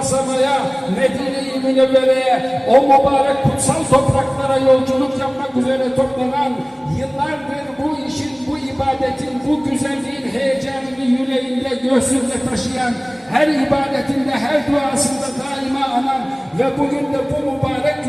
Muazzama'ya, Medine-i Münevvere'ye, o mübarek kutsal topraklara yolculuk yapmak üzere toplanan yıllardır bu işin, bu ibadetin, bu güzelliğin heyecanını yüreğinde, göğsünde taşıyan, her ibadetinde, her duasında daima anan ve bugün de bu mübarek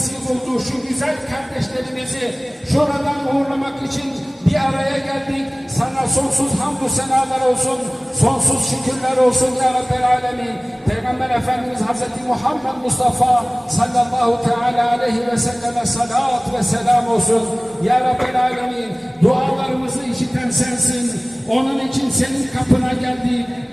nasip olduğu şu güzel kardeşlerimizi şuradan uğurlamak için bir araya geldik. Sana sonsuz hamdü senalar olsun, sonsuz şükürler olsun ya Rabbel Alemin. Peygamber Efendimiz Hazreti Muhammed Mustafa sallallahu teala aleyhi ve selleme salat ve selam olsun. Ya Rabbel Alemin dualarımızı işiten sensin. Onun için senin kapına geldik.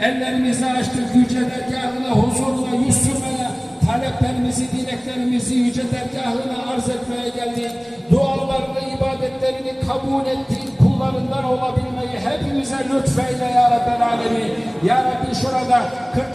Ellerimizi açtık yüce dileklerimizi yüce dergahına arz etmeye geldik. Dualarını, ibadetlerini kabul ettiğin kullarından olabilmeyi hepimize lütfeyle ya Rabbel Alemin. Ya Rabbi şurada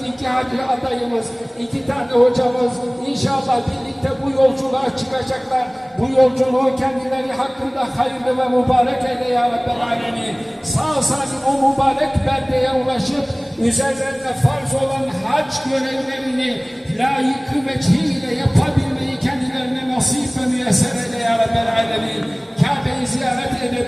42 hacı adayımız, iki tane hocamız inşallah birlikte bu yolculuğa çıkacaklar. Bu yolculuğu kendileri hakkında hayırlı ve mübarek eyle ya Rabbel Alemin. Sağ salim o mübarek beldeye ulaşıp üzerlerine farz olan hac görevlerini layıkı vecihiyle yapabilmeyi kendilerine nasip ve müyesser eyle ya Rabbel Alemin. Kabe'yi ziyaret edip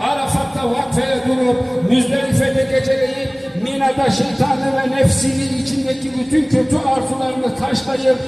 Arafat'ta vakfeye durup Müzdelife'de geceleyip Mina'da şeytanı ve nefsini içindeki bütün kötü arzularını taşlayıp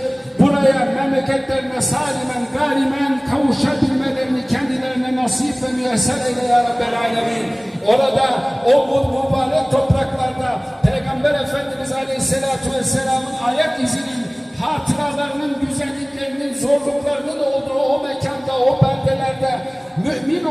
buraya memleketlerine salimen galimen kavuşabilmelerini kendilerine nasip ve müyesser eyle ya Rabbel Alemin. Orada o mübarek topraklarda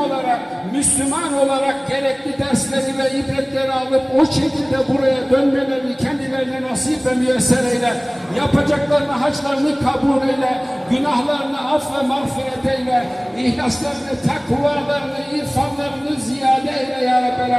olarak, Müslüman olarak gerekli dersleri ve ibretleri alıp o şekilde buraya dönmelerini kendilerine nasip ve müyesser eyle. Yapacaklarını, haçlarını kabul eyle. Günahlarını af ve mağfiret eyle. İhlaslarını, takvalarını, irfanlarını ziyade eyle ya Rabbel.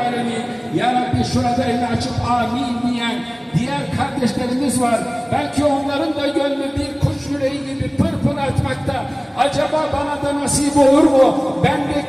Ya Rabbi şurada elini açıp amin diyen diğer kardeşlerimiz var. Belki onların da gönlü bir kuş yüreği gibi pırpır atmakta. Acaba bana da nasip olur mu? Ben de?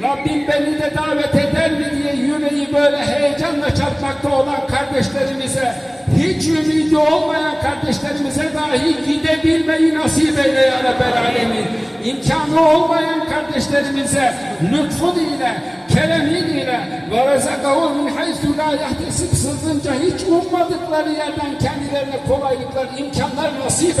Rabbim beni de davet eder mi diye yüreği böyle heyecanla çarpmakta olan kardeşlerimize hiç ümidi olmayan kardeşlerimize dahi gidebilmeyi nasip eyle ya Rabbel Alemin. İmkanı olmayan kardeşlerimize lütfun ile, keremin ile ve rezakahu min haythu la yahtesib sızınca hiç ummadıkları yerden kendilerine kolaylıklar, imkanlar nasip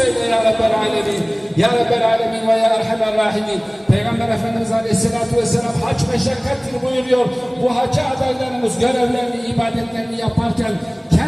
eyle ya Rabbel Alemin. Ya Rabbel Alemin ve ya Erhamer Rahimin. Peygamber Efendimiz Aleyhisselatü Vesselam haç meşakkattir buyuruyor. Bu hacı adaylarımız görevlerini, ibadetlerini yaparken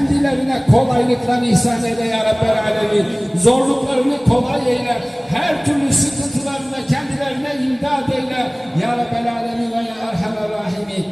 kendilerine kolaylıklar ihsan eyle ya Rabbel Alemin. Zorluklarını kolay eyle. Her türlü sıkıntılarına kendilerine imdad eyle. Ya Rabbel Alemin ve ya Erhamer Rahimin.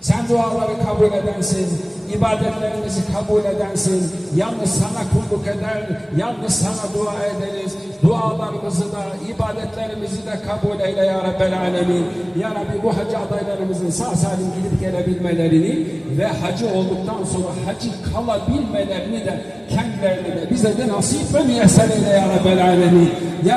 Sen duaları kabul edensin, ibadetlerimizi kabul edensin. Yalnız sana kulluk eder, yalnız sana dua ederiz. Dualarımızı da, ibadetlerimizi de kabul eyle ya Rabbel Alemin. Ya Rabbi bu hacı adaylarımızın sağ salim gidip gelebilmelerini ve hacı olduktan sonra hacı kalabilmelerini de kendilerine de bize de nasip ve müyesser eyle ya Rabbel Alemin. Ya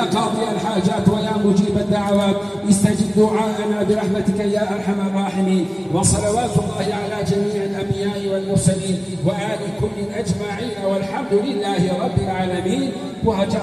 kadiyel hacat ve ya mucibet da'avat istecib duaena birahmetike ya erhamer rahimin ve salavatullahi وفضل على جميع الأنبياء والمرسلين وآل كل أجمعين والحمد لله رب العالمين. bu hacı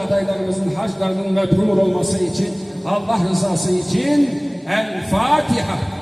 من حجر من olması için الله rızası الفاتحة.